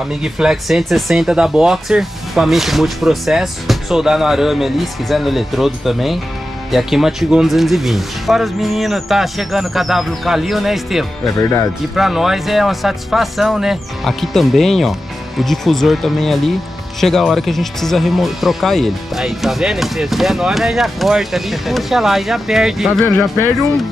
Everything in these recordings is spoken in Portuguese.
Uma MIG Flex 160 da Boxer, equipamento multiprocesso, soldar no arame ali, se quiser no eletrodo também. E aqui uma Tigon 220. Agora os meninos tá chegando com a W Calil, né, Estevam? É verdade. E pra nós é uma satisfação, né? Aqui também, ó, o difusor também ali. Chega a hora que a gente precisa trocar ele. Aí, tá vendo? Se é nós, nós já corta ali, puxa lá e já perde. Tá vendo? Já perde um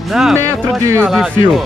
Não, metro de, falar, de fio.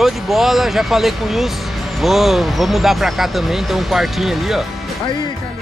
Show de bola, já falei com o Wilson. Vou, vou mudar pra cá também, tem um quartinho ali, ó. Aí, cara.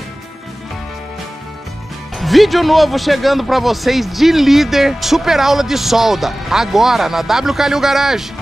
Vídeo novo chegando para vocês de líder, super aula de solda, agora na W Garage.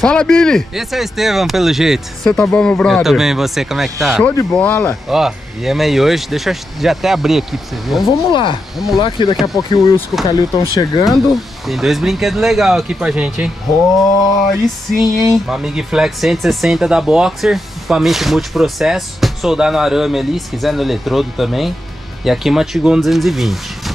Fala, Billy! Esse é o Estevam, pelo jeito. Você tá bom, meu brother? Eu tô bem, você, como é que tá? Show de bola! Ó, viemos aí hoje, deixa eu já até abrir aqui pra você ver. Então vamos lá, vamos lá que daqui a pouquinho o Wilson e o Calil estão chegando. Tem dois brinquedos legais aqui pra gente, hein? Oh, e sim, hein? Uma MIG Flex 160 da Boxer, equipamento multiprocesso, soldar no arame ali, se quiser no eletrodo também. E aqui uma Tigon 220.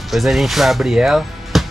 Depois a gente vai abrir ela.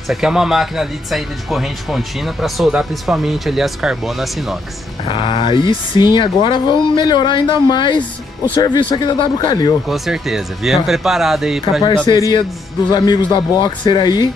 Isso aqui é uma máquina ali de saída de corrente contínua para soldar principalmente ali as carbonas inox. Aí sim, agora vamos melhorar ainda mais o serviço aqui da W Calil. Com certeza, viemos ah, preparado aí para Com a parceria dos amigos da Boxer aí,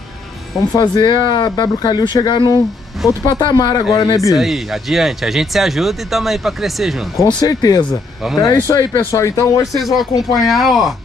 vamos fazer a W Calil chegar num outro patamar agora, é né, Billy? Isso aí, adiante. A gente se ajuda e estamos aí para crescer junto. Com certeza. Vamos então nessa. é isso aí, pessoal. Então hoje vocês vão acompanhar, ó,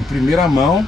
em primeira mão,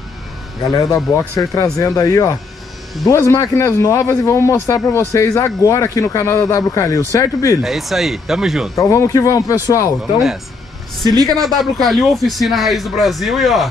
Galera da Boxer trazendo aí, ó, duas máquinas novas e vamos mostrar pra vocês agora aqui no canal da W Calil, certo, Billy? É isso aí, tamo junto. Então vamos que vamos, pessoal. Vamos então, nessa. se liga na W Calil, oficina Raiz do Brasil e ó,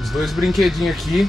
os dois brinquedinhos aqui,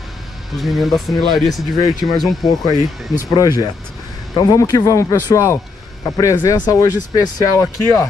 os meninos da funilaria se divertir mais um pouco aí nos projetos. Então vamos que vamos, pessoal. A presença hoje especial aqui, ó,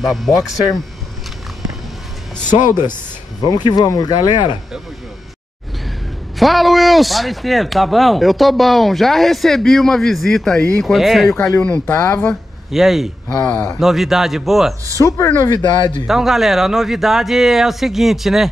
da Boxer Soldas. Vamos que vamos, galera. Tamo junto. Fala, Wilson! Fala, Estevam, tá bom? Eu tô bom. Já recebi uma visita aí, enquanto é. você e o Calil não tava. E aí? Ah. Novidade boa? Super novidade. Então, galera, a novidade é o seguinte, né?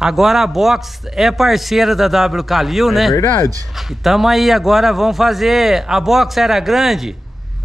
Agora a Box é parceira da W Calil, é né? É verdade. E tamo aí agora, vamos fazer... A Box era grande,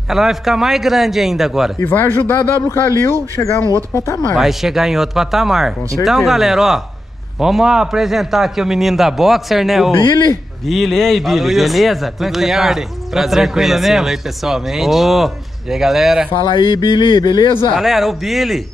ela vai ficar mais grande ainda agora. E vai ajudar a W Calil chegar a um outro patamar. Vai chegar em outro patamar. Com então, certeza. galera, ó... Vamos apresentar aqui o menino da Boxer, né? O, o Billy. Billy, e aí, Billy, beleza? Como Tudo é em tá? ordem. Prazer conhecê-lo aí pessoalmente. Oh. E aí, galera? Fala aí, Billy, beleza? Galera, o Billy.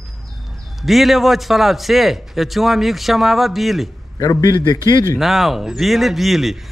Billy, eu vou te falar pra você, eu tinha um amigo que chamava Billy. Era o Billy the Kid? Não, Billy Billy.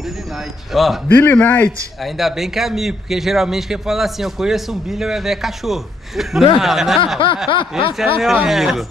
Billy Knight. Ó, Billy Knight. Ainda bem que é amigo, porque geralmente quem fala assim, eu conheço um Billy, vai ver cachorro. Não, não. Esse é meu amigo.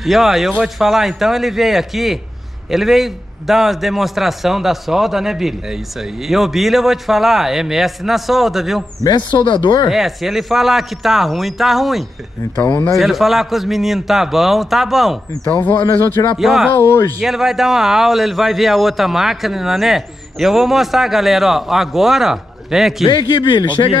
E ó, eu vou te falar, então ele veio aqui, ele veio dar uma demonstração da solda, né, Billy? É isso aí. E o Billy, eu vou te falar, é mestre na solda, viu? Mestre soldador? É, se ele falar que tá ruim, tá ruim. Então nós... Se ele falar que os meninos tá bom, tá bom. Então nós vamos tirar a prova e, ó, hoje. E ele vai dar uma aula, ele vai ver a outra máquina, né? Eu vou mostrar, galera, ó. Agora, ó, vem aqui. Vem aqui, Billy, ó, chega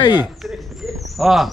Billy. aí. Ó.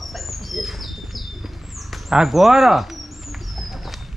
Agora, ó.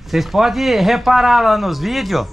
Vocês podem reparar lá nos vídeos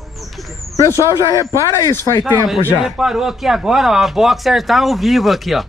pessoal já repara isso faz não, tempo já. reparou aqui agora, ó, a Boxer tá ao vivo aqui, ó.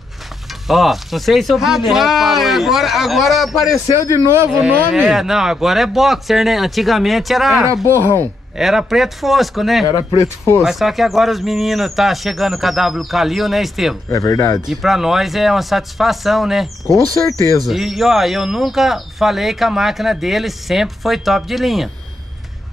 Ó, não sei se o Rapaz, agora, agora apareceu de novo é, o nome. É, não, agora é Boxer, né? Antigamente era... Era borrão. Era preto fosco, né? Era preto fosco. Mas só que agora os meninos tá chegando com a W Calil, né, Estevam? É verdade. E pra nós é uma satisfação, né? Com certeza. E, ó, eu nunca falei que a máquina deles sempre foi top de linha.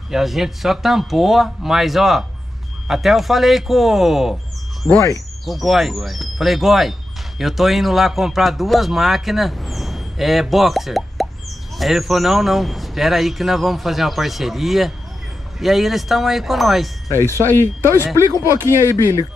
E a gente só tampou, mas ó, até eu falei com o... Goi. Com o Goi. Goi. Falei, Goi, eu tô indo lá comprar duas máquinas é, Boxer. Aí ele falou, não, não, espera aí que nós vamos fazer uma parceria. E aí eles estão aí com nós. É isso aí. Então explica um pouquinho aí, Billy.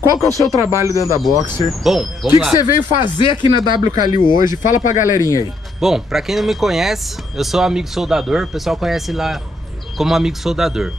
Qual que é o seu trabalho dentro da Boxer? Bom, O vamos que, lá. que você veio fazer aqui na W Calil hoje? Fala pra galerinha aí. Bom, pra quem não me conhece, eu sou amigo soldador, o pessoal conhece lá como amigo soldador.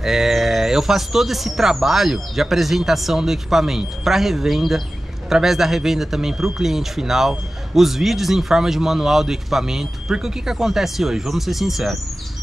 É, eu faço todo esse trabalho de apresentação do equipamento para revenda, através da revenda também para o cliente final, os vídeos em forma de manual do equipamento, porque o que, que acontece hoje? Vamos ser sinceros.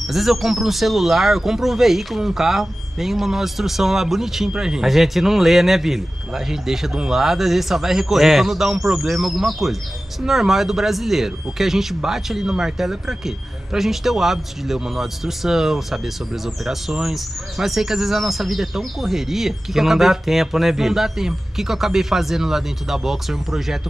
Às vezes eu compro um celular, eu compro um veículo, um carro, vem um manual de instrução lá bonitinho pra gente. A gente não lê, né, Billy? Lá a gente deixa de um lado, às vezes só vai recorrer É. quando dá um problema, alguma coisa. Isso normal é do brasileiro. O que a gente bate ali no martelo é pra quê? Pra gente ter o hábito de ler o manual de instrução, saber sobre as operações. Mas sei que às vezes a nossa vida é tão correria que, Que, eu não acabei dá tempo, né, Billy? não dá tempo. O que, que eu acabei fazendo lá dentro da Boxer? Um projeto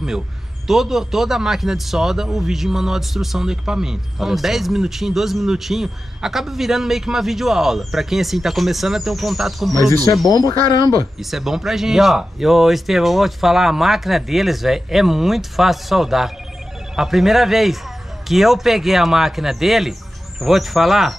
meu. Todo, toda a máquina de solda, o vídeo em manual de instrução do equipamento. Então, Olha só. 10 minutinhos, 12 minutinhos, acaba virando meio que uma videoaula. Pra quem assim tá começando a ter um contato com o Mas produto. isso é bom pra caramba. Isso é bom pra gente. E ó, eu, Estevão, eu vou te falar, a máquina deles, velho, é muito fácil de soldar. A primeira vez que eu peguei a máquina dele, eu vou te falar.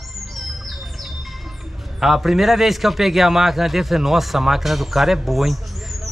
A primeira vez que eu peguei a máquina dele, eu falei, nossa, a máquina do cara é boa, hein?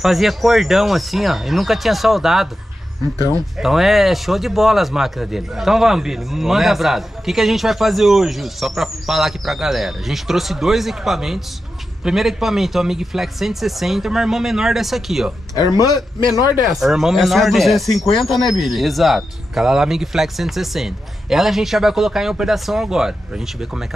Fazia cordão assim, ó, e nunca tinha soldado. Então, Então é show de bola as máquinas dele. Então vamos, Billy, manda brasa. O que, que a gente vai fazer hoje? Só pra falar aqui pra galera. A gente trouxe dois equipamentos. O primeiro equipamento é o MigFlex 160, uma irmã menor dessa aqui, ó. a irmã menor dessa. A irmã Essa menor é a 250, né, Billy? Exato. Aquela lá MigFlex 160. Ela a gente já vai colocar em operação agora, pra gente ver como é que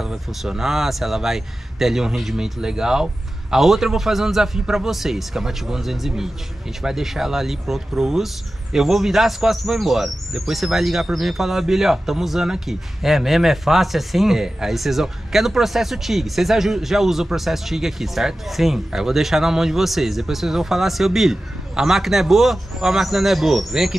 ela vai funcionar, se ela vai ter ali um rendimento legal. A outra eu vou fazer um desafio pra vocês, que é a Matigon 220. A gente vai deixar ela ali pronto pro uso. Eu vou virar as costas e vou embora. Depois você vai ligar pra mim e falar, ó, Billy, ó, estamos usando aqui. É mesmo, é fácil assim? É, aí vocês vão. Que é no processo TIG. Vocês já, já usam o processo TIG aqui, certo? Sim. Aí eu vou deixar na mão de vocês. Depois vocês vão falar assim, ô Billy, a máquina é boa ou a máquina não é boa? Vem aqui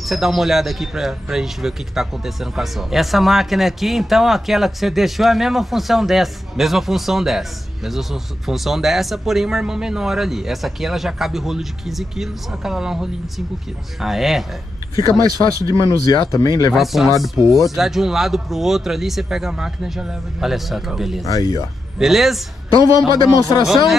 pra você dar uma olhada aqui pra, pra gente ver o que, que tá acontecendo com a sola. Essa máquina aqui, então, aquela que você deixou é a mesma função dessa. Mesma função dessa. Mesma fun- função dessa, porém uma irmã menor ali. Essa aqui ela já cabe rolo de 15 quilos, aquela lá um rolinho de 5 quilos. Ah, é? Fica mais fácil de manusear também, levar pra um lado e pro outro. Precisar de um lado pro outro ali, você pega a máquina e já leva de um Olha lado só que beleza. Aí, ó. Beleza? Então vamos pra vamos, demonstração? vamos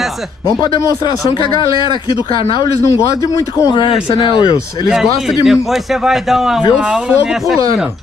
nessa. Vamos pra demonstração Tá que a galera aqui do canal, eles não gostam de muita conversa, né, Wilson? Eles aí, gostam de Depois você vai dar uma, ver o uma aula fogo nessa pulando. aqui,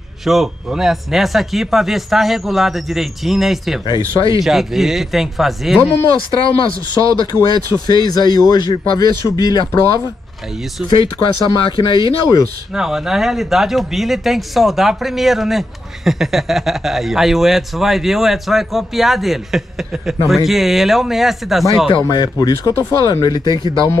Show, vamos nessa. Nessa aqui pra ver se tá regulada direitinho, né, Estevam? É isso aí. O Já que, que, que tem que fazer? Vamos né? mostrar uma solda que o Edson fez aí hoje pra ver se o Billy aprova. É isso. Feito com essa máquina aí, né, Wilson? Não, na realidade o Billy tem que soldar primeiro, né? Aí. Aí o Edson vai ver, o Edson vai copiar dele. Não, porque mas, ele é o mestre da mas solda. então, mas é por isso que eu tô falando. Ele tem que dar uma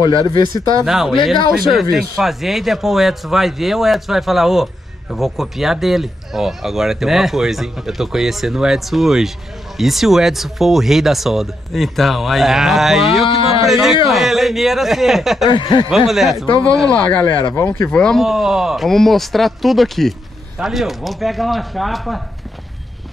olhada e ver se tá Não, legal o ele primeiro tem que serviço. fazer e depois o Edson vai ver, o Edson vai falar, ô, eu vou copiar dele. Ó, agora tem Né? uma coisa, hein? Eu tô conhecendo o Edson hoje. E se o Edson for o rei da solda? Então, aí. Aí eu que vou aprender aí, com ó. ele, hein? Primeiro você. Vamos nessa. Então vamos lá, galera. Vamos que vamos. Ô, Vamos mostrar tudo aqui. Calil, vamos pegar uma chapa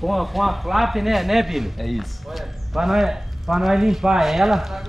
com, a- com a flap, né, né, Billy? É isso. Pra nós, pra nós limpar ela.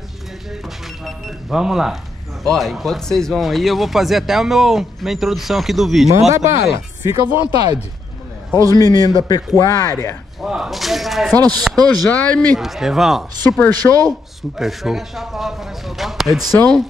Vamos lá. Ó, enquanto vocês vão aí, eu vou fazer até a meu, minha introdução aqui do vídeo. Manda Posso também? bala, fica à vontade. Olha os meninos da pecuária. Ó, vou pegar essa. Fala, seu Jaime. Estevão, Super show. super show. Edição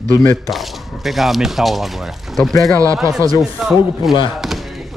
do metal. Vou pegar metal lá agora. Então pega lá pra fazer o fogo pular.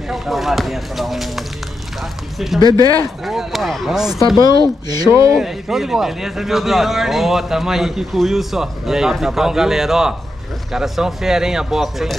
Então lá dentro lá um. Dedé. Tá bom? Show. E aí, beleza, meu brother? Ó, tamo aí. Aqui com o Wilson. E aí, tá bom, galera? Ó, os caras são fera, hein, a box, hein?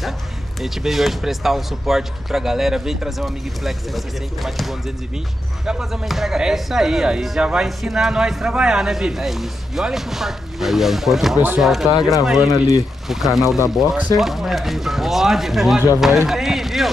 A gente veio hoje prestar um suporte aqui pra galera, veio trazer uma Mig Flex 160 Matigon 220. Vai fazer uma entrega É isso aí, aí já vai ensinar nós a trabalhar, né, Billy? É isso. E olha que o parque de Aí, ó, enquanto o pessoal tá gravando ali o canal da Boxer, Pode, pode. já vai- Tem, viu?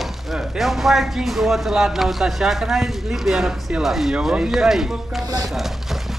Tem um quartinho do outro lado na outra chácara, nós libera pra você lá. E eu vou é vir isso aqui aí. vou ficar pra cá.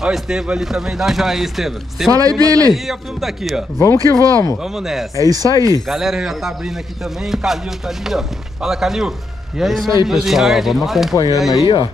Ó o Estevam ali também, dá uma joia aí, Estevam. Estevam Fala aí, Billy. daí, eu filmo daqui, ó. vamos que vamos. Vamos nessa. É isso aí. Galera já tá abrindo aqui também, Calil tá ali, ó. Fala, Calil. É isso aí, pessoal. ó? Vamos Olha, acompanhando e aí, ó.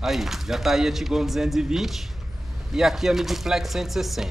Aí, já tá aí a Tigon 220 e aqui a Mig Flex 160.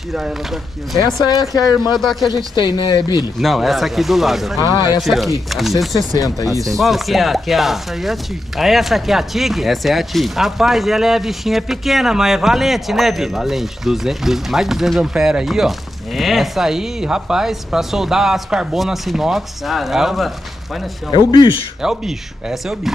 Tirar ela daqui. ó. Essa é a que é a irmã da que a gente tem, né, Billy? Não, essa aqui do lado. Ah, Tá essa aqui, a 160, isso. Qual que é, a- que é a... Essa aí é a Tigre. Ah, essa aqui é a Tig? Essa é a Tig. Rapaz, ela é bichinha pequena, mas é valente, né, É Billy? valente. 200, du- mais de 200 amperes aí, ó. É. Essa aí, rapaz, pra soldar aço carbono, aço inox. Caramba, põe no chão. É o bicho. É o bicho, essa é o bicho.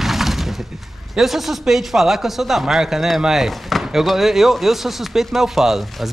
Eu sou suspeito de falar que eu sou da marca, né? Mas eu, eu, eu sou suspeito, mas eu falo. As,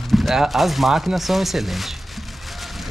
as máquinas são excelentes.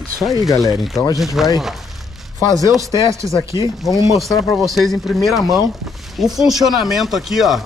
Isso aí, galera. Então a gente vai fazer os testes aqui. Vamos mostrar pra vocês em primeira mão o funcionamento aqui, ó,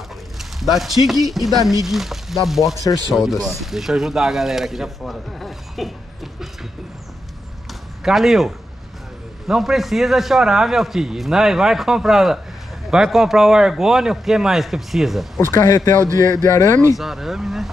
da TIG e da MIG da Boxer Soldas. Deixa eu ajudar a galera aqui já fora. Calil, não precisa chorar, meu filho. Não, vai comprar, vai comprar o argônio, o que mais que precisa? Os carretel de, de arame. Os arame, né?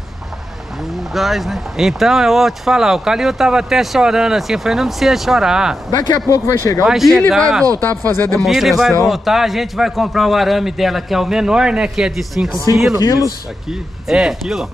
E o gás, né? Então eu vou te falar, o Calil tava até chorando assim, eu falei, não precisa chorar. Daqui a pouco vai chegar. Vai o Billy chegar. vai voltar pra fazer a O Billy demonstração. vai voltar, a gente vai comprar o arame dela, que é o menor, né? Que é de 5 5 quilos. quilos. Aqui, 5 É. quilos.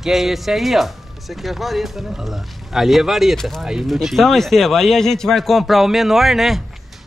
Que é esse aí, ó. Esse aqui é vareta, né? Ali é vareta. Aí no Então, é- Estevam, aí a gente vai comprar o menor, né?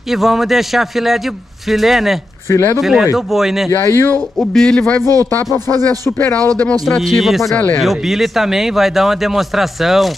E vamos deixar filé de filé, né? Filé do Filé boi. do boi, né? E aí o, o Billy vai voltar pra fazer a super aula demonstrativa pra Isso. galera. E o Billy também vai dar uma demonstração.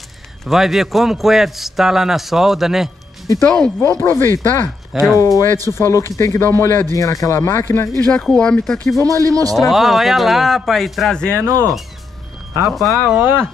Vai ver como que o Edson tá lá na solda, né? Então, vamos aproveitar que É. o Edson falou que tem que dar uma olhadinha naquela máquina e já que o homem tá aqui, vamos ali Ó, mostrar. pra- pra olha galera. lá, pai, trazendo. Rapaz, ó.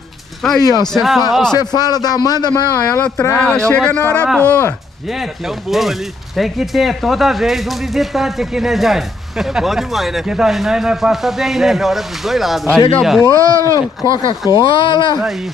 Aí, ó, você Ah, fa- ó. fala da Amanda, mas ó, ela, tra... Não, ela chega na hora falar. boa. Gente, um bolo tem, ali. tem que ter toda vez um visitante aqui, né, Jair? É bom demais, né? Porque daí nós, nós passa bem, É né? na hora dos dois lados. Aí, Chega ó. bolo, Isso Coca-Cola. aí.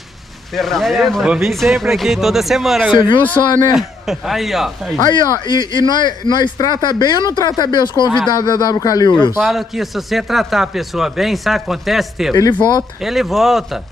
Ferramenta. Vou vir sempre aqui, toda semana Você agora. viu só, né? Aí, ó. Aí, ó, e, e nós, nós trata bem ou não trata bem os convidados da W Eu Calil? falo que se você tratar a pessoa bem, sabe o que acontece, Teu? Ele volta. Ele volta.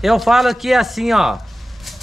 Eu falo que assim, ó.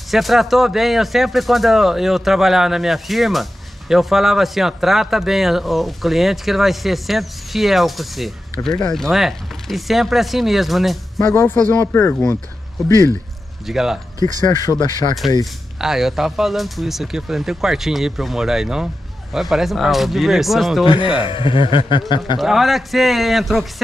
Você tratou bem. Eu sempre, quando eu, eu trabalhava na minha firma, eu falava assim, ó, trata bem o, o cliente que ele vai ser sempre fiel com você, É verdade. não é? E sempre assim mesmo, né? Mas agora eu vou fazer uma pergunta. Ô, Billy, Diga lá. o que, que você achou da chácara aí? Ah, eu tava falando por isso aqui. Eu falei, não tem um quartinho aí pra eu morar aí, não? Olha, parece um Ah, quarto o de Billy diversão. gostou, aqui, né? cara. A hora que você entrou, que você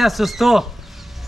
assustou,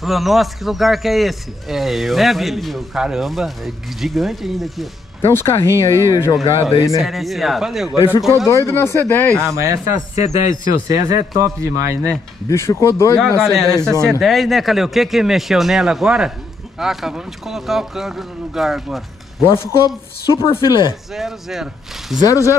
falou, nossa, que lugar que é esse? É, eu. Né, falei, Billy? meu, Caramba, é gigante ainda aqui. ó. Tem uns carrinhos aí jogados aí, né? eu falei, agora Ele ficou doido na azul. C10. Ah, mas essa C10 do seu César é top demais, né? O bicho ficou doido E ó, na galera, C10. essa zona. C10, né, Calil? O que que mexeu nela agora? Ah, acabamos de colocar o câmbio no lugar agora. Agora ficou super filé. Zero, zero.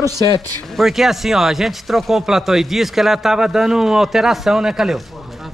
007. Porque assim, ó, a gente trocou o platô e disco, ela tava dando uma alteração, né, Calil?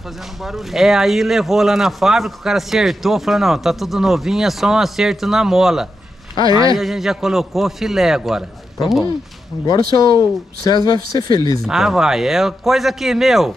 Fazendo barulhinho. É, aí levou lá na fábrica, o cara acertou, falou, não, tá tudo novinho, é só um acerto na mola. Ah, Aí é? a gente já colocou filé agora. Ficou bom. Então, agora o seu César vai ser feliz, então. Ah, vai, é coisa que, meu,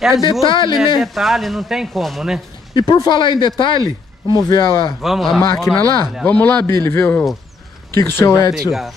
é, É ajuste, detalhe, né? É detalhe, não tem como, né? E por falar em detalhe, vamos ver a, Vamos a lá, máquina vamos lá, lá? vamos lá. Billy, ver o, o que, que o seu Edson... pegar.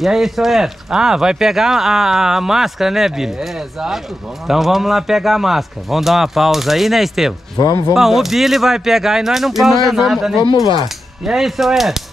E aí, seu Edson? Ah, vai pegar a, a máscara, né, Billy? É, exato. Vamos lá. Então vamos lá pegar a máscara. Vamos dar uma pausa aí, né, Estevam? Vamos, vamos. Bom, dar- o Billy vai pegar e nós não pausa nós nada, vamos, né? vamos lá. E aí, seu Edson?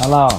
Olha lá, ó.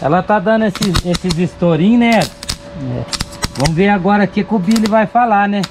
Ela tá dando esses, esses estourinhos, né, Edson? É. Vamos ver agora o que, que o Billy vai falar, né?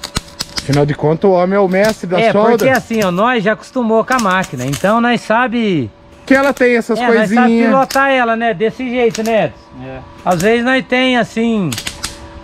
Afinal de contas, o homem é o mestre da é, solda. porque assim, ó, nós já acostumou com a máquina, então nós sabe, Que ela tem essas é, nós sabe coisinhas. pilotar ela, né? Desse jeito, né, Edson? Às vezes nós tem, assim,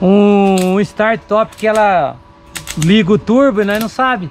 um start top que ela liga o turbo e nós não sabe.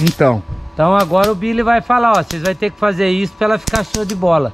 Então, Então agora o Billy vai falar, ó, vocês vão ter que fazer isso pra ela ficar show de bola,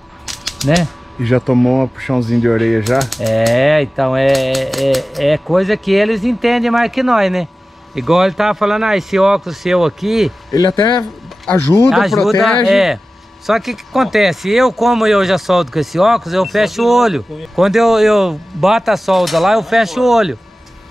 né? e já tomou um puxãozinho de orelha já? É, então é, é, é coisa que eles entendem mais que nós, né? Igual ele tava falando, ah, esse óculos seu aqui Ele até ajuda, ajuda, protege. é. Só que o que acontece? Eu, como eu já soldo com esse óculos, eu fecho o olho. Quando eu, eu bato a solda lá, eu fecho o olho.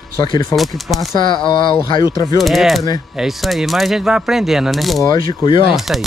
Só que ele falou que passa a- o raio É, ultravioleta, né? é isso aí, mas a gente vai aprendendo, né? Lógico. E ó, É isso aí.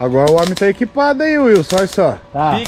agora o homem tá equipado aí, Wilson. Olha só. Tá.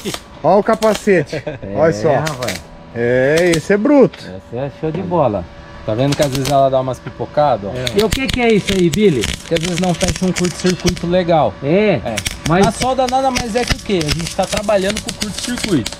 Olha o capacete. Olha É, só. rapaz. É, esse é bruto. Esse é show de bola. Tá vendo que às vezes ela dá umas pipocadas, ó? E o que que é isso aí, Billy? Que às vezes não fecha um curto-circuito legal. É, É. mas A solda nada mais é que o quê? A gente está trabalhando com curto-circuito.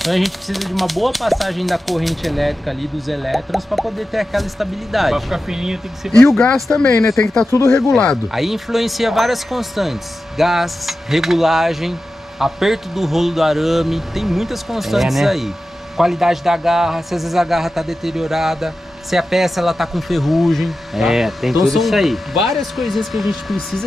Então a gente precisa de uma boa passagem da corrente elétrica ali, dos elétrons, para poder ter aquela estabilidade. Pra ficar fininho tem que ser E o gás também, né? Tem que estar tudo regulado. Aí influencia várias constantes: gás, regulagem, aperto do rolo do arame, tem muitas constantes É, né? aí. Qualidade da garra, se às vezes a garra tá deteriorada, se a peça ela tá com ferrugem. tá? É, tem Então tudo são isso aí. várias coisinhas que a gente precisa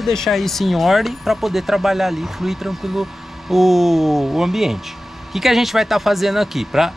deixar isso em ordem para poder trabalhar ali, fluir tranquilo o, o ambiente. O que, que a gente vai estar fazendo aqui? Para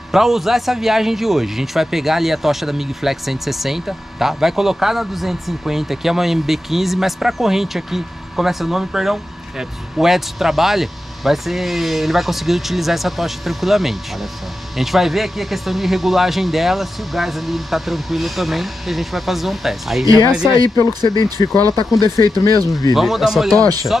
para usar essa viagem de hoje, a gente vai pegar ali a tocha da MigFlex 160, tá? Vai colocar na 250, que é uma MB15, mas para corrente aqui, como é seu nome, perdão? Edson. O Edson trabalha, vai ser, ele vai conseguir utilizar essa tocha tranquilamente. Olha só. A gente vai ver aqui a questão de regulagem dela, se o gás ali está tranquilo também, e a gente vai fazer um teste. Aí E essa aí, pelo que você identificou, ela tá com defeito mesmo, Billy? Vamos dar essa uma olhada tocha? só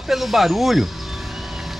pelo barulho.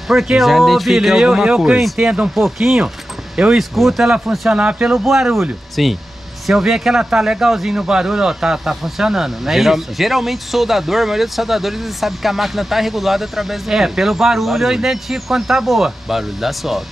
Porque, ô Billy, eu, eu que eu entendo um pouquinho, eu escuto ela funcionar pelo barulho. Sim. Se eu ver que ela tá legalzinho no barulho, ó, tá, tá funcionando, não é Geral- isso? Geralmente soldador, a maioria dos soldadores eles sabe que a máquina está regulada através do É, pelo barulho, eu Barulho. identifico quando tá boa. barulho da solda.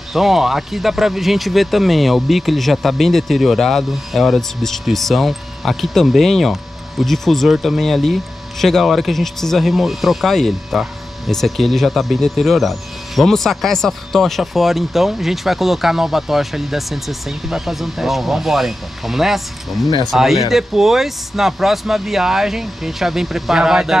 Então, ó, aqui dá pra gente ver também, ó, o bico ele já tá bem deteriorado, é hora de substituição. Aqui também, ó, o difusor também ali, chega a hora que a gente precisa trocar ele, tá? Esse aqui ele já tá bem deteriorado. Vamos sacar essa tocha fora então, a gente vai colocar a nova tocha ali da 160 e vai fazer um teste. Bom, vamos embora então. Vamos nessa? Vamos nessa, Aí galera. depois, na próxima viagem, a gente já vem Já vai preparado estar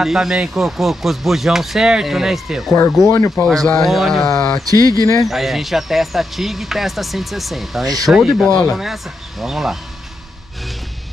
ali. também com, com, com os bujão certo, É. né, Estevam? Com argônio pra usar Argônio. a TIG, né? Aí É. a gente já testa a TIG e testa a 160. Então é isso Show aí, de cara. bola. Vamos nessa? Vamos lá.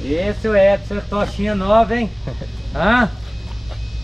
Esse é Edson, tochinha nova, hein? Hã?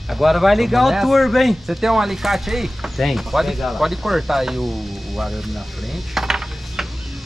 Agora vai ligar Vamos o nessa? turbo, hein? Você tem um alicate aí? Tem. Pode, lá. pode cortar aí o, o arame na frente.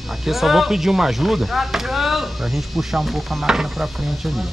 Aqui eu só vou pedir uma ajuda pra gente puxar um pouco a máquina pra frente ali.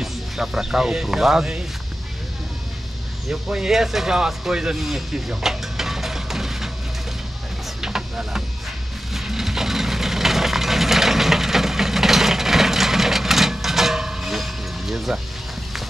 Isso, puxar pra cá ou pro lado. Eu conheço já umas coisas minhas aqui, João. Beleza.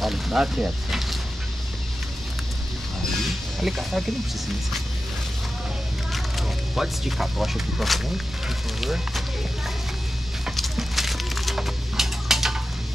Olha, dá quieto. Alicate aqui não precisa. Ó, Pode esticar a tocha aqui pra frente, por favor.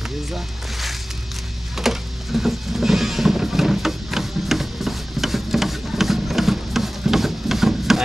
Beleza.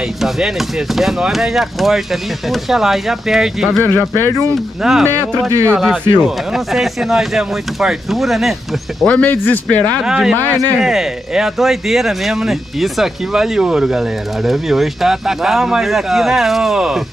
Aí, tá vendo? Se se é nóis, nós já corta ali, puxa lá e já perde. Tá vendo? Já perde um Não, metro de, falar, de fio. viu? Eu não sei se nós é muito fartura, né? Ou é meio desesperado Não, demais, né? É, é a doideira mesmo, né? Isso aqui vale ouro, galera. O arame hoje tá atacado Não, no mas aqui, né, ô...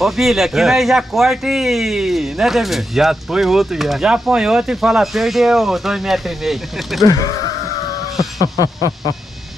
Ô, Billy, aqui É. nós já corta e... Né, Demir? Já põe outro já. Já põe outro e fala, perdeu dois metros e meio.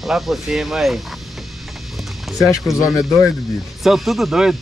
Lá pra você, mas... Você acha que os homens é doido, Billy? São tudo doido.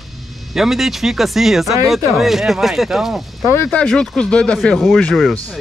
Eu me identifico assim, eu sou Ah, doido então. também. É, mas então... Então ele tá junto com os doidos da ferrugem, Wilson.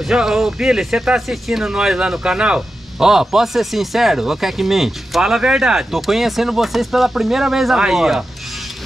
Já, ô, Billy, você tá assistindo nós lá no canal? Ó, posso ser sincero? Ou quer que mente? Fala a verdade. Tô conhecendo vocês pela primeira vez Aí, agora. ó.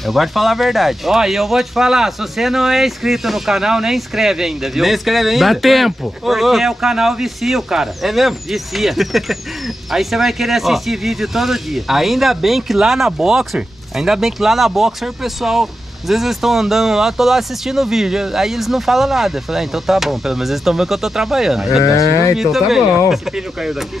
Eu gosto de falar a verdade. Ó, e eu vou te falar, se você não é inscrito no canal, nem inscreve ainda, viu? Nem escreve ainda. Dá tempo. Ô, louco. Porque o canal vicia o cara. É mesmo? Vicia. Aí você vai querer assistir vídeo todo dia. Ainda bem que lá na Boxer, ainda bem que lá na Boxer o pessoal, às vezes eles estão andando lá, eu tô lá assistindo o vídeo, aí eles não falam nada. Eu falei, ah, então tá bom, pelo menos eles estão vendo que eu tô trabalhando. Eu tô assistindo o É, vídeo então tá também, ó. bom. Esse pneu caiu daqui,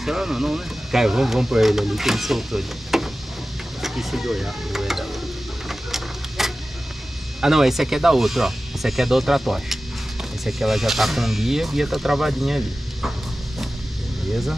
será? Não, não, né? Caio, vamos, vamos pôr ele ali que ele soltou ali. Esqueci de olhar. Ah não, esse aqui é da outra, ó. Esse aqui é da outra tocha. Esse aqui ela já tá com guia, guia tá travadinha ali. Beleza.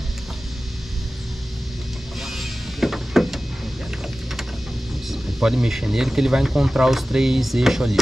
Pode mexer nele que ele vai encontrar os três eixos ali.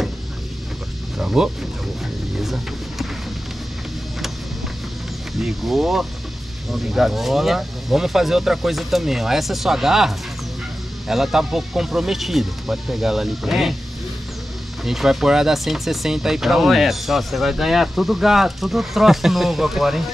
Travou? Beleza. Ligou. Vamos ligar agora. Vamos fazer outra coisa também, ó. Essa sua garra, ela tá um pouco comprometida. Pode pegar ela ali pra É. mim. A gente vai pôr a da 160 aí pra Então um. é, só você vai ganhar tudo, ga- tudo troço novo agora, hein?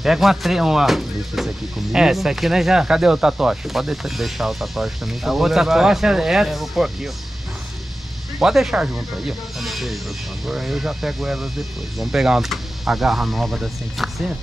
Pega uma, tre- uma... Deixa esse aqui comigo. É, essa aqui nós já... Cadê o tatoche? Pode deixar- o tatoche também. que A outra tocha é... vou pôr aqui, ó. Pode deixar junto aí, ó. Agora eu já pego elas depois. Vamos pegar uma- a garra nova da 160.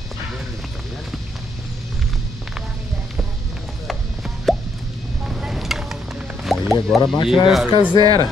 Aí agora a máquina vai ficar zero.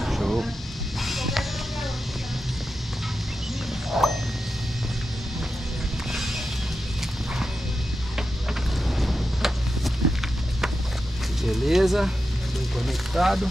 Beleza, bem conectado.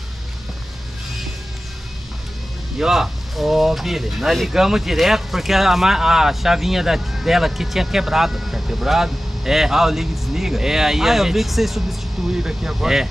E ó, ô Billy, nós ligamos direto porque a, a chavinha da- dela aqui tinha quebrado. Tá quebrado? É, Ah, o liga e desliga? é aí ah, eu gente... vi que vocês substituíram aqui agora. É,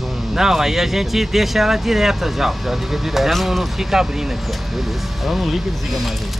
um... não, aí a gente deixa ela direta já. ó. Já liga Já direto. não, não fica abrindo aqui, ó. Beleza. Ela não liga e desliga mais aí.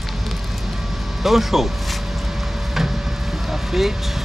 Então show. Tá feito.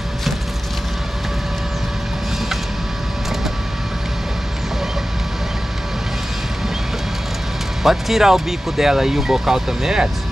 Pode tirar o bico dela e o bocal também, Edson?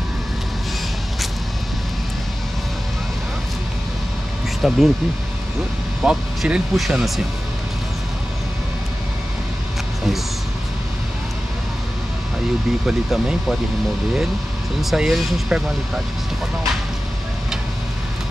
Bicho, tá duro aqui. Pode, tira ele puxando assim. Isso. Aí o bico ali também, pode remover ele. Se não sair, a gente pega um alicate aqui só pra dar um.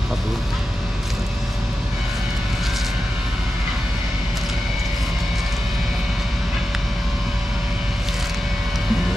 Tá duro.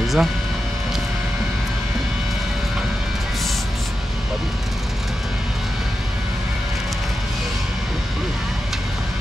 Beleza.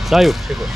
Saiu. Chegou.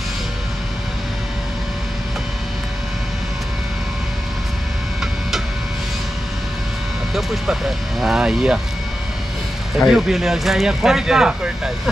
Até eu puxo pra trás. Aí, ó. Você Aí. viu, Billy? Eu já ia cortar.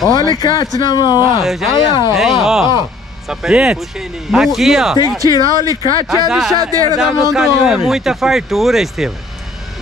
Ó o alicate na mão, ó. Não, eu já Olha ia- lá, ó, ó. ó. Só Gente, puxa ele. Aqui, não- ó. Tem que tirar o alicate e a, lixadeira a da mão do Calil homem. é muita fartura, Estevam.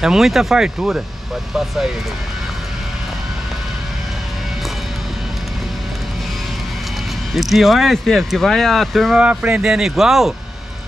É muita fartura. Pode passar ele. E pior, Estevam, que vai, a turma vai aprendendo igual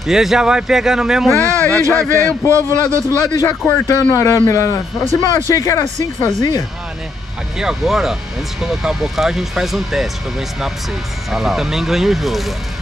e ele já vai pegando o mesmo É, aí já cortando. veio o povo lá do outro lado e já cortando o arame lá. Falei assim, mas eu achei que era assim que fazia. Ah, né? Aqui agora, ó, antes de colocar o bocal, a gente faz um teste que eu vou ensinar pra vocês. Isso aqui também ganha o jogo, ó.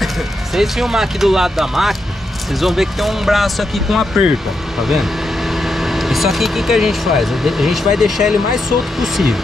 Vocês filmar aqui do lado da máquina, vocês vão ver que tem um braço aqui com aperto, ó. tá vendo? Isso aqui, o que, que a gente faz? A gente vai deixar ele mais solto possível.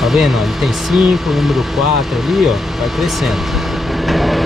Tá vendo? ó? Ele tem 5, número 4 ali, ó, vai crescendo.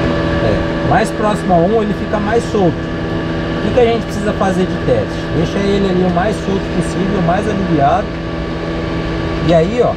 Mais próximo a 1 um, ele fica mais solto. O que, que a gente precisa fazer de teste? Deixa ele ali o mais solto possível, o mais aliviado. E aí, ó.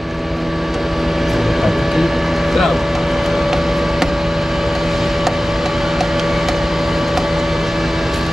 Trava.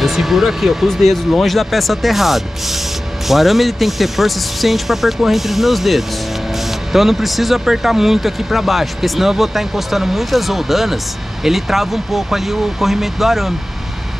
Eu seguro aqui, ó, com os dedos longe da peça aterrada. O arame ele tem que ter força suficiente para percorrer entre os meus dedos. Então eu não preciso apertar muito aqui para baixo, porque senão eu vou estar encostando muitas roldanas, ele trava um pouco ali o corrimento do arame.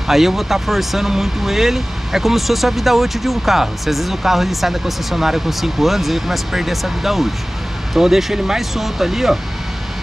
Aí eu vou estar forçando muito ele, é como se fosse a vida útil de um carro. Se às vezes o carro ele sai da concessionária com 5 anos, ele começa a perder essa vida útil. Então eu deixo ele mais solto ali, ó.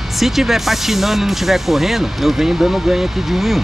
Se tiver patinando e não tiver correndo, eu venho dando ganho aqui de um em um.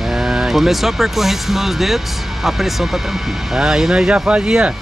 Ah, Começou a percorrer os meus dedos, a pressão tá tranquila. Aí nós já fazia.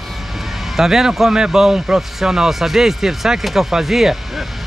Tá vendo como é bom um profissional saber, Estevam? Sabe o que, que eu fazia?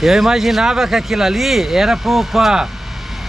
Eu imaginava que aquilo ali era pro, pra,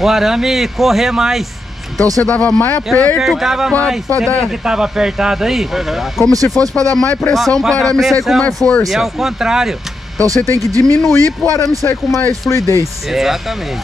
o arame correr mais. Então você dava mais Eu aperto apertava pra, mais. pra Você dar. que tava apertado aí? Como se fosse pra dar mais pressão pra dar arame sair com pressão. mais força. E é o contrário. Então você tem que diminuir pro arame sair com mais fluidez. Exatamente.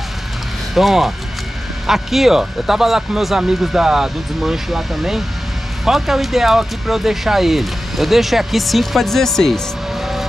Então, ó, aqui, ó, eu tava lá com meus amigos da, do desmanche lá também. Qual que é o ideal aqui pra eu deixar ele? Eu deixei aqui 5 para 16.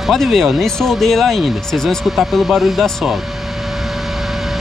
Pode ver, ó, nem soldei lá ainda. Vocês vão escutar pelo barulho da solda.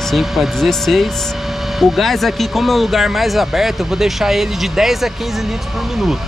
5 para 16. O gás aqui, como é um lugar mais aberto, eu vou deixar ele de 10 a 15 litros por minuto.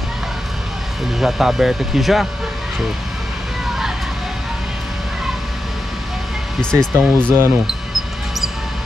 Ele já tá aberto aqui já. Aqui vocês estão usando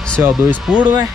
CO2 puro, né?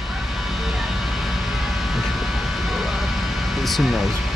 Isso mesmo.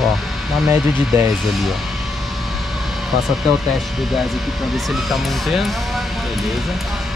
Ó, na média de 10 ali, ó. Faço até o teste do gás aqui pra ver se ele tá mantendo. Beleza.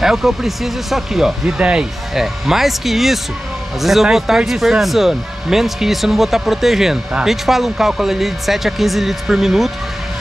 É o que eu preciso isso aqui, ó. De 10. É, mais que isso, às vezes Você eu tá vou estar desperdiçando. desperdiçando. Menos que isso eu não vou estar protegendo. Tá. A gente fala um cálculo ali de 7 a 15 litros por minuto.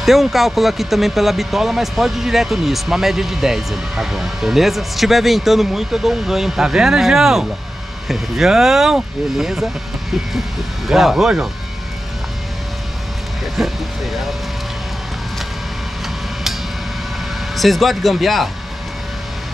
Tem um cálculo aqui também pela bitola, mas pode ir direto nisso, uma média de 10 ali. Tá bom. Beleza? Se estiver ventando muito, eu dou um ganho um Tá vendo, João? argila. João! Beleza? Gravou, João? Vocês gostam de gambiarra?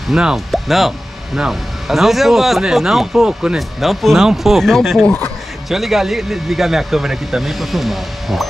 Não, Não. não. Às não vezes eu pouco, gosto um né? pouquinho. Não pouco, né? Não por... Não pouco. Não pouco. Deixa eu ligar, li- li- ligar minha câmera aqui também pra filmar.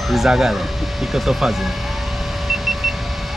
Avisar a galera. O que, que eu tô fazendo.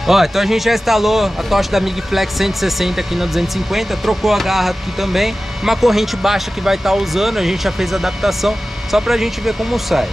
Ó, então a gente já instalou a tocha da Mig Flex 160 aqui na 250, trocou a garra aqui também, uma corrente baixa que vai estar usando, a gente já fez a adaptação, só pra gente ver como sai.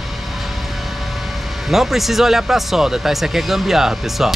Não precisa olhar pra solda, tá? Isso aqui é gambiarra, pessoal.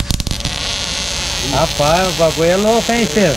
Rapaz, o bagulho é louco, hein, Estevam?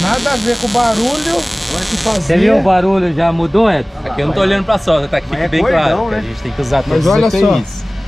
Nada a ver com o barulho que fazia. Você viu o barulho já mudou, Ed? Aqui eu não tô olhando pra solda, tá? Fique é bem cordão, claro, né? a gente tem que usar Mas todos olha os só.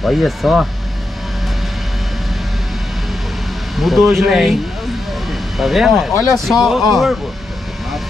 Olha só. Mudou já, hein? Tá vendo? Ó, olha só, ó.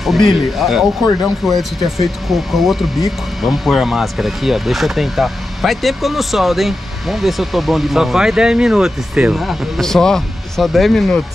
Ô Billy, ó, ó o cordão que o Edson tinha feito com, com o outro bico. Vamos pôr a máscara aqui, ó. Deixa eu tentar. Faz tempo que eu não soldo, hein? Vamos ver se eu tô bom de Só mão. faz 10 minutos, Estevam. Só, só 10 minutos.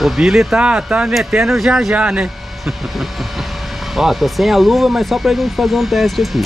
O Billy tá, tá metendo já já, né? Ó, tô sem a luva, mas só pra gente fazer um teste aqui.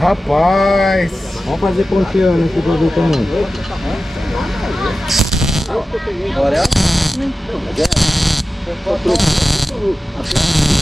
Rapaz. Vamos fazer ponteando aqui pra ver também.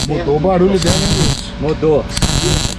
Mudou o barulho dela, hein, Mudou.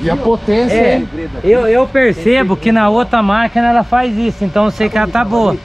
E a potência, É, hein? eu, eu percebo que na outra máquina ela faz isso, então eu sei que ela tá boa.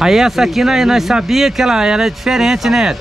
Aí essa aqui nós, nós sabia que ela era diferente, né?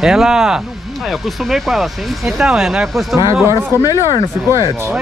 Ela. Ah, eu acostumei com ela assim. Então, é, nós acostumamos. Mas agora ficou melhor, não ficou, Edson?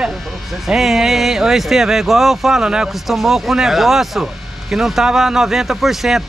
Ei, ei, ei, ô Estevam, é igual eu falo, né? Acostumou com um negócio que não tava 90%,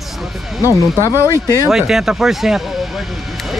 Não, não tava 80. 80%.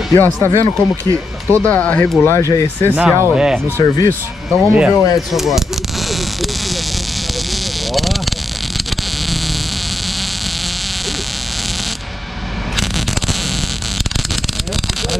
E ó, você tá vendo como que toda a regulagem é essencial Não, é. no serviço? Então vamos É. ver o Edson agora.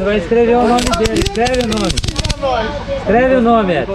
Ele vai escrever o nome dele, escreve o nome. Escreve o nome, Ed.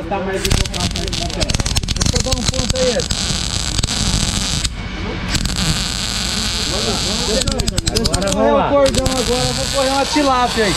Agora vamos lá. Cordão agora, eu vou correr uma tilápia aí.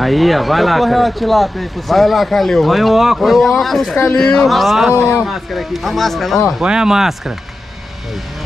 Aí, ó, vai lá, Vou correr uma tilápia aí pra você. Vai lá, Calil. Põe o óculos. Põe o óculos, Calil. Ó, A máscara, né? põe a máscara.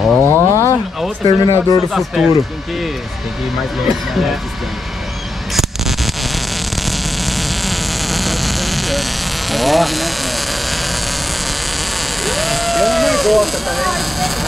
Ó, ó, Exterminador do futuro. Tem que... Tem que ir mais longe, né?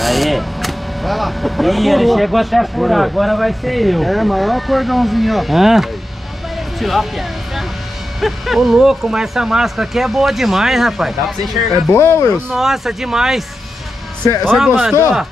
Aí. Ih, ele chegou até a furar, agora vai ser eu. É, mas olha o cordãozinho, ó. Hã? Ô louco, mas essa máscara aqui é boa demais, rapaz. Dá pra você enxergar. É bom, Wilson? Nossa, demais. Você Ó, mano, gostou? ó,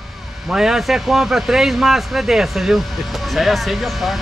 Amanhã você compra três máscaras dessas, viu? Isso aí acende e apaga.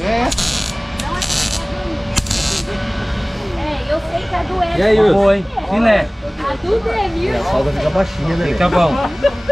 É, Edson E aí, Wilson? Boa, hein? Filé. a do Demir Fica bom.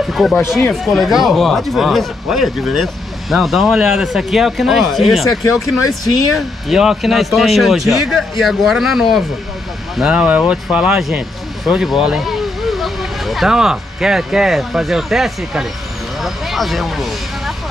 Ficou baixinha? Ficou legal? Ó, Olha a diferença. Olha a diferença. Não, dá uma olhada. Esse aqui é o que nós Ó, tínhamos. esse aqui é o que nós tinha E ó o que na nós temos hoje, ó. antiga e agora na nova. Não, eu vou te falar, gente. Show de bola, hein? Então, ó, quer, quer fazer o teste, Cali? Fazer um,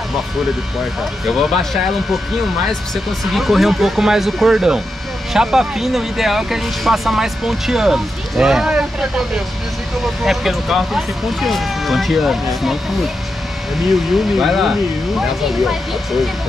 uma folha de porta. Eu vou baixar ela um pouquinho mais pra você conseguir correr um pouco mais o cordão. Chapa fina, o ideal é que a gente faça mais ponteando. É. É porque no carro tem que ser ponteando. Ponteando, senão tudo. Vai lá. faz 20 segundos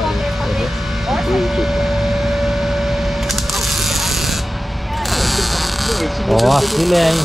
Ó, filé, hein?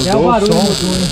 Até o barulho mudou, hein?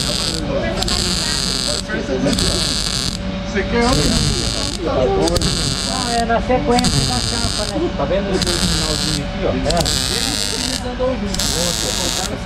Não, é na sequência da chapa, né? Tá vendo esse finalzinho aqui, ó?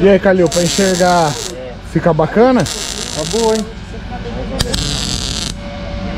E aí, Calil, pra enxergar fica bacana? Tá boa, hein?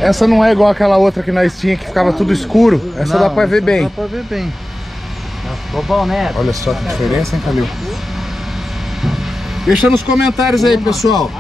Essa não é igual aquela outra que nós tinha que ficava tudo escuro. Essa dá pra ver bem. Dá pra ver bem. Ficou bom, né? Olha só que diferença, hein, Calil? Deixa nos comentários aí, pessoal.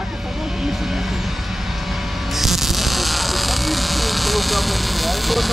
Tá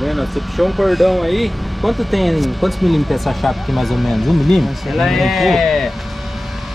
vendo? Você puxou um cordão aí. Quanto tem. Quantos milímetros essa chapa aqui mais ou menos? Um milímetro? Ela é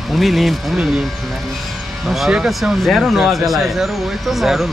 um milímetro. Um milímetro, né? Não Então chega a ser um 0,9 ela é. 0,8 ou 9. 0,9.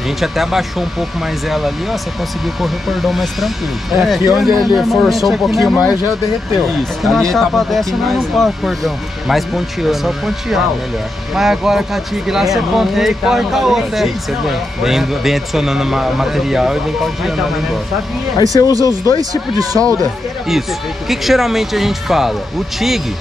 A gente até abaixou um pouco mais ela ali, ó. Você conseguiu correr o cordão mais tranquilo. É, aqui aqui onde é ele forçou um aqui pouquinho não- mais já derreteu. Isso. Ali tava chapa um dessa pouquinho nós não corre cordão. mais ponteando. Só né? pontear. Ah, melhor. Mas agora com a Tig lá você ponteia e corre com a outra. é. Sim, você vem, vem, vem adicionando ma- material e vem caldeando ela embora. Sabia. Aí você usa os dois tipos de solda. Isso. O que, que geralmente a gente fala? O TIG,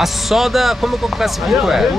a solda, como que eu classifico ela?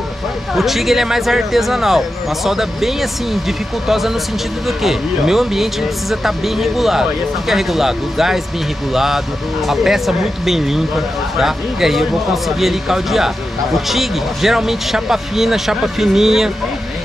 O TIG ele é mais artesanal, uma solda bem assim, dificultosa no sentido do que? O meu ambiente ele precisa estar bem regulado. O que é regulado? O gás bem regulado, a peça muito bem limpa, tá? E aí eu vou conseguir ali caldear. O TIG, geralmente chapa fina, chapa fininha,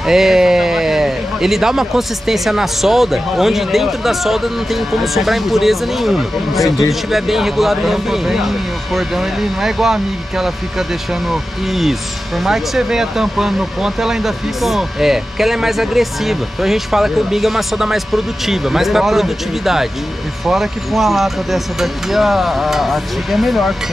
é, ele dá uma consistência na solda, onde dentro da solda não tem como sobrar impureza nenhuma. Se tudo estiver bem regulado no Bem, ambiente. o cordão ele não é igual a MIG que ela fica deixando. Isso. Por mais que você venha tampando no ponto, ela ainda fica. É, porque ela é mais agressiva. Então a gente fala que o Big é uma solda mais produtiva, mais para produtividade. E fora que com uma lata dessa daqui, a, a, a Tig é melhor, porque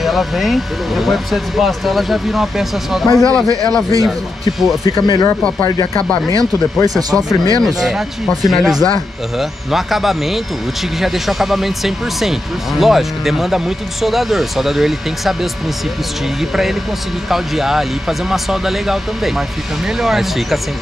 ela vem, depois pra você desbastar, ela já vira uma peça só Mas ela vem, ela vem tipo, fica melhor pra parte de acabamento depois, você sofre menos É. pra finalizar. Aham. No acabamento, o TIG já deixa o acabamento 100%. Lógico, demanda muito do soldador. O soldador ele tem que saber os princípios TIG para ele conseguir caldear ali e fazer uma solda legal também. Mas fica melhor, Mas né? fica 100%.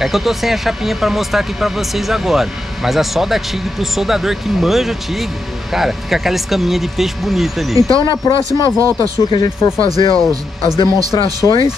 É que eu tô sem a chapinha para mostrar aqui para vocês agora. Mas a solda TIG pro soldador que manja o TIG, cara, fica aquela escaminha de peixe bonita ali. Então na próxima volta sua que a gente for fazer os- as demonstrações,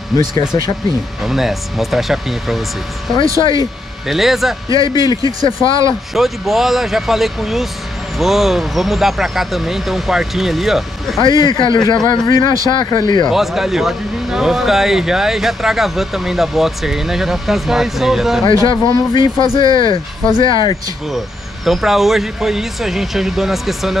não esquece a chapinha. Vamos nessa, mostrar a chapinha para vocês. Então é isso aí. Beleza? E aí, Billy, o que, que você fala? Show de bola, já falei com o Wilson. Vou, vou mudar pra cá também, tem um quartinho ali, ó. Aí, Calil, já vai vir na chácara ali, ó. Posso, Calil? Pode vir na Vou hora. ficar aí já e já traga a van também da Boxer aí, né? Já, já fica as fica aí máquinas aí, já tá. Aí já vamos vir fazer, fazer arte. Boa. Então pra hoje foi isso, a gente ajudou nas questões da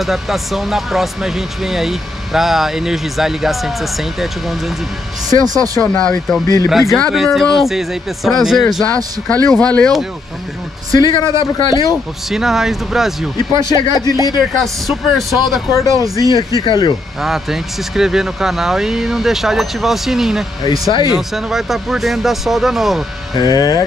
adaptação. Na próxima a gente vem aí pra energizar, ligar 160 e ativar um 220. Sensacional, então, Billy. Prazer Obrigado, meu irmão. vocês aí pessoalmente. Prazerzaço. Calil, valeu. Valeu, tamo junto. Se liga na W Calil. Oficina Raiz do Brasil. E pra chegar de líder com a super solda cordãozinho aqui, Calil. Ah, tem que se inscrever no canal e não deixar de ativar o sininho, né? É isso aí. Senão você não vai estar por dentro da solda nova. É,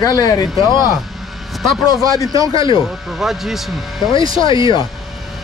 galera. Então, ó. Tá aprovado então, Calil? Tô aprovadíssimo. Então é isso aí, ó.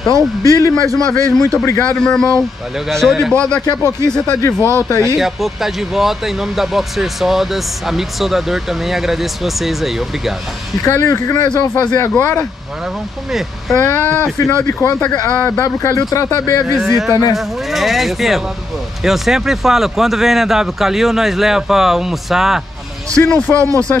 Então, Billy, mais uma vez, muito obrigado, meu irmão. Valeu, galera. Show de bola. Daqui a pouquinho você tá de volta aí. Daqui a pouco tá de volta, em nome da Boxer Soldas, amigo soldador também, agradeço vocês aí, obrigado. E, Calil, o que que nós vamos fazer agora? Agora nós vamos comer. É, afinal de contas, a W Calil trata bem a visita, Não é né? ruim não. É, Estevam. Eu sempre falo, quando vem na W Calil, nós leva pra almoçar. Se não for almoçar,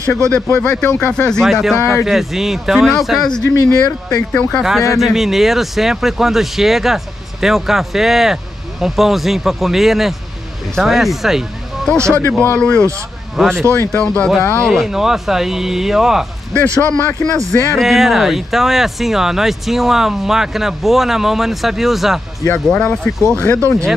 chegou depois, vai ter um cafezinho Vai da ter um tarde. cafezinho, então Final, é casa de mineiro, tem que ter um café, Casa né? de mineiro, sempre quando chega, tem o café, um pãozinho pra comer, né? Então é isso aí. Então, show de bola, Wilson. Vale. Gostou, então, da, da Gostei, aula? nossa, e ó, Deixou a máquina zero de era, novo. então é assim, ó, nós tínhamos uma máquina boa na mão, mas não sabia usar. E agora ela ficou redondinha.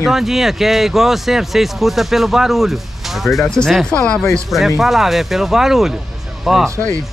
Redondinha, que é igual sempre, você escuta pelo barulho. É verdade, você Né? sempre falava isso pra Você mim. falava, é pelo barulho. É Ó, isso aí.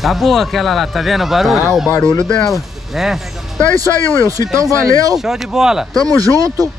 tá boa aquela lá, tá vendo o barulho? Ah, o barulho dela. Né? Então é isso aí, Wilson. Então É isso aí, valeu. Show de bola. Tamo junto.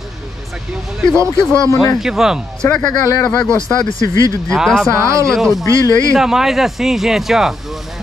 E vamos que vamos, Vamos né? que vamos. Será que a galera vai gostar desse vídeo, de- Ah, dessa aula viu? do Billy aí? Ainda mais assim, gente, ó.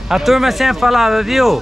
A turma sempre falava, viu?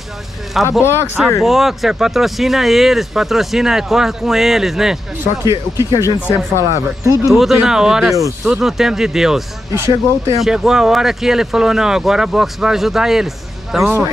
A Bo- Boxer. A Boxer patrocina eles, patrocina, corre com eles, né? Só que o que, que a gente sempre falava? Tudo, Tudo na de hora, Deus. tudo no tempo de Deus. E chegou o tempo. Chegou a hora que ele falou, não, agora a Box vai ajudar eles. É Então,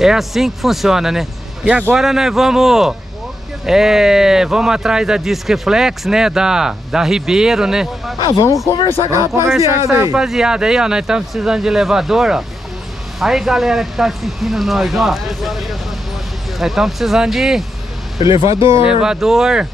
é assim que funciona, né? E agora nós vamos É, vamos atrás da Disqueflex, né? Da, da Ribeiro, né? Ah, vamos conversar com a Vamos conversar com rapaziada essa aí. rapaziada aí, ó. Nós estamos precisando de elevador, ó. Aí, galera que tá assistindo nós, ó. Nós estamos precisando de Elevador. elevador.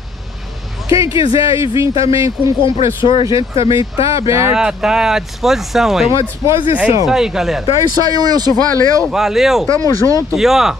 Quem quiser aí vir também com compressor, a gente também tá aberto. Tá, tá à disposição aí. Estamos à É disposição. isso aí, galera. Então é isso aí, Wilson. Valeu. Valeu. Tamo junto. E ó,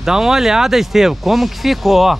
dá uma olhada, Estevam, como que ficou, ó.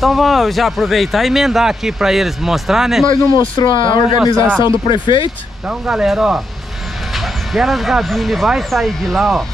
Então vamos já aproveitar e emendar aqui pra eles mostrar, né? Nós não mostrou a Então, organização mostrar. do prefeito. Então, galera, ó. Aquelas gabines vai sair de lá, ó.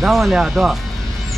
Dá uma olhada, ó.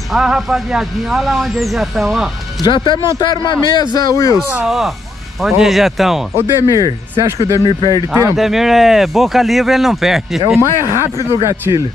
Ah, rapaziadinha, olha lá onde eles já estão, ó. Já até montaram uma mesa, Olha Wilson. lá, ó. Onde Ó. eles já estão, ó. Ô Demir, você acha que o Demir perde Ah, o tempo? Demir é boca livre, ele não perde. É o mais rápido do gatilho.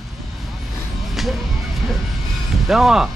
Então, ó,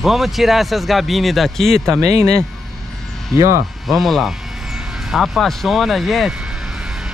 vamos tirar essas gabines daqui também, né? E ó, vamos lá. Apaixona, gente.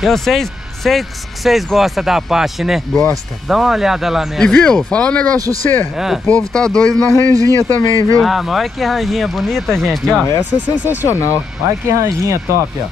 Eu sei, sei que vocês gostam da Apache, né? Gosta. Dá uma olhada lá nela. E viu, falar um negócio pra você. É. O povo tá doido na ranjinha também, viu? Ah, mas olha que ranjinha bonita, gente, Não, ó. essa é sensacional. Olha que ranjinha top, ó.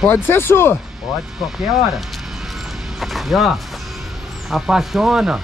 Pode ser sua. Pode qualquer hora. E ó, apaixona.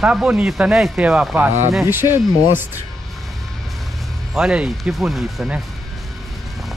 Tá bonita, né, Estevão, a Apache, a né? bicha é monstro. Olha aí, que bonita, né?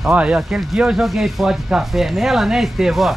Olha, aquele dia eu joguei pó de café nela, né, Estevão, ó.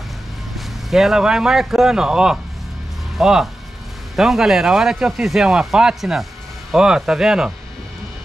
Que ela vai marcando, ó. Ó. Então, galera, a hora que eu fizer uma pátina, ó, tá vendo?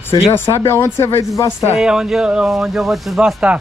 Você E- já sabe aonde você vai desbastar. Sei onde, eu- onde eu vou desbastar.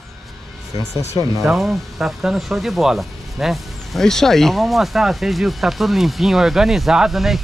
Sensacional. Então, tá ficando show de bola, né? é isso aí. Então, vou mostrar, vocês viram que tá tudo limpinho, organizado, né?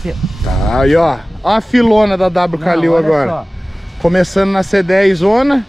Tá, aí ó. Ó a filona da W Calil olha agora. só. Começando na C10 zona.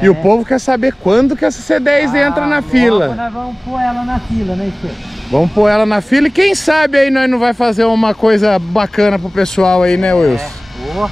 É. E o povo quer saber quando que essa C10 entra Ah, na logo fila. Nós vamos pôr ela na fila, né, Estevão? Vamos pôr ela na fila e quem sabe aí nós não vai fazer uma coisa bacana pro pessoal aí, né, Wilson? É. Boa.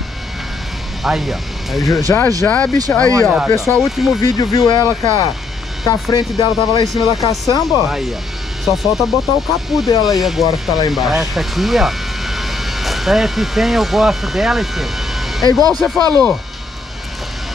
Aí, ó. Já já, bicha. Dá Aí, ó. olhada, O pessoal, último vídeo viu ela com a, com a frente dela, tava lá em cima da caçamba, ó. Aí, ó. Só falta botar o capu dela aí agora que tá lá embaixo. Essa aqui, ó. Essa F100 eu gosto dela, Estevão. É igual você falou.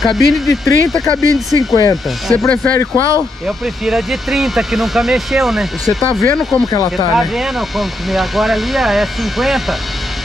Cabine de 30, cabine de 50. É. Você prefere qual? Eu prefiro a de 30, que nunca mexeu, né? Você tá vendo como que ela Você tá, tá né? vendo como que agora ali é 50,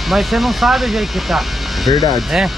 mas você não sabe o jeito que tá, Verdade. né?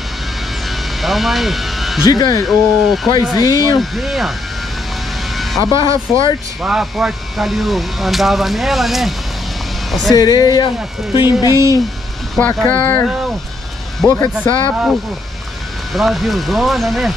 Então, mas... Gigante. O coisinho, Coisinha, a barra forte, barra forte que o Calil andava nela, né? a sereia, o sereia, tuimbim, Carvão, boca de sapo. Brasilzona, né?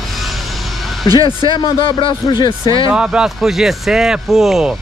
O Gessé, mandar um abraço pro Gessé. Mandar um abraço pro Gessé, pro,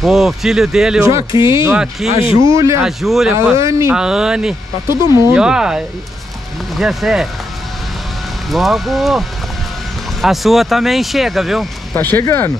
pro filho dele, o Joaquim, Joaquim, a Júlia, a, Júlia, a pra- Anne. a Anne. Pra todo mundo. E ó, Gessé, logo a sua também chega, viu? Tá chegando.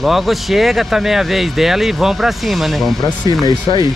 Logo chega também a vez dela e vão pra cima, né? Vamos pra cima, é isso aí.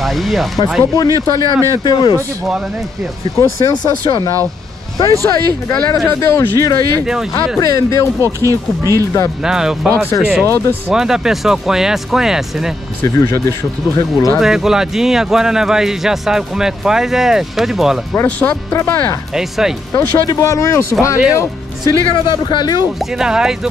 Aí, ó. Mas aí, ficou bonito o Ah, alinhamento, hein, ficou show Wilson? de bola, né, Estevam? Ficou sensacional. Então é isso aí, a galera já deu um giro aí, Já deu um giro. aprendeu um pouquinho com o Billy da Não, eu falo Boxer Soldas. quando a pessoa conhece, conhece, né? Você viu, já deixou tudo regulado. Tudo reguladinho, agora nós vai, já sabe como é que faz, é show de bola. Agora é só trabalhar. É isso aí. Então show de bola, Wilson. Valeu. Valeu. Se liga no W Calil. Oficina Raiz do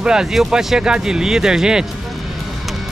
Brasil para chegar de líder, gente.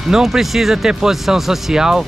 Não precisa ter posição social,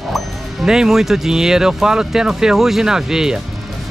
nem muito dinheiro. Eu falo tendo ferrugem na veia.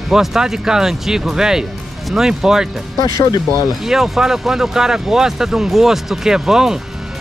Gostar de carro antigo, velho, não importa. Tá show de bola. E eu falo quando o cara gosta de um gosto que é bom,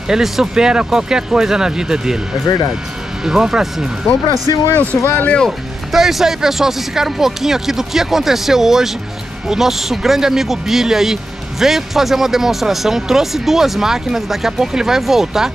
ele supera qualquer coisa na vida dele. É verdade. E vão pra cima. Vamos pra cima, Wilson. Valeu. Então é isso aí, pessoal. Vocês ficaram um pouquinho aqui do que aconteceu hoje. O nosso grande amigo Billy aí veio fazer uma demonstração, trouxe duas máquinas. Daqui a pouco ele vai voltar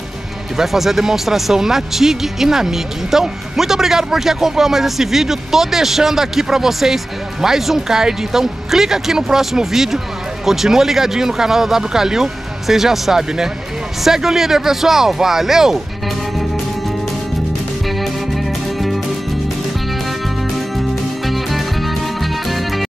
e vai fazer a demonstração na TIG e na MIG. Então, muito obrigado por quem acompanhou mais esse vídeo. Tô deixando aqui pra vocês mais um card. Então, clica aqui no próximo vídeo. Continua ligadinho no canal da W Calil. Vocês já sabem, né? Segue o líder, pessoal. Valeu!